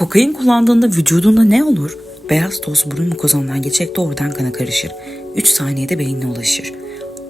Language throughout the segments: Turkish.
Kokain kullandığında vücudunda ne olur? Beyaz toz burun mukozandan geçerek doğrudan kana karışır. 3 saniyede beynine ulaşır.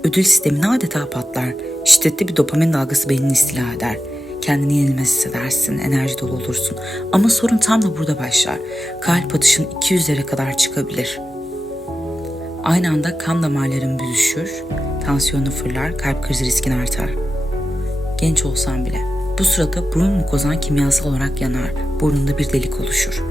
Ödül sistemin adeta patlar. Şiddetli bir dopamin dalgası beynini istila eder. Kendini yenilmez hissedersin, enerji dolu olursun. Ama sorun tam da burada başlar. Kalp atışın 200'lere kadar çıkabilir. Aynı anda kan damarların büzüşür, tansiyonu fırlar, kalp krizi riskin artar. Genç olsan bile. Bu sırada burun mukozan kimyasal olarak yanar, burnunda bir delik oluşur.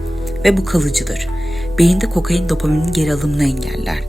Ve bu kalıcıdır. Beyinde kokain dopaminin geri alımını engeller.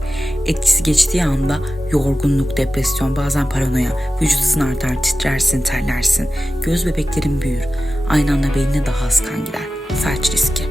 Etkisi geçtiği anda yorgunluk, depresyon, bazen paranoya, vücut ısın artar, titrersin, terlersin, göz bebeklerin büyür. Aynı anda beynine daha az kan gider. Felç riski.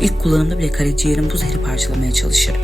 İlk kullanımda bile karaciğerin bu zehri parçalamaya çalışır.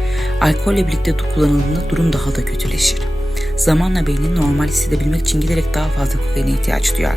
Alkolle birlikte kullanıldığında durum daha da kötüleşir. Zamanla beynin normal hissedebilmek için giderek daha fazla kokaine ihtiyaç duyar.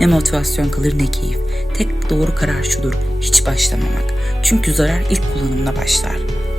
Ne motivasyon kalır ne keyif. Tek doğru karar şudur, hiç başlamamak. Çünkü zarar ilk kullanımda başlar.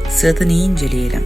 Sırada neyi inceleyelim?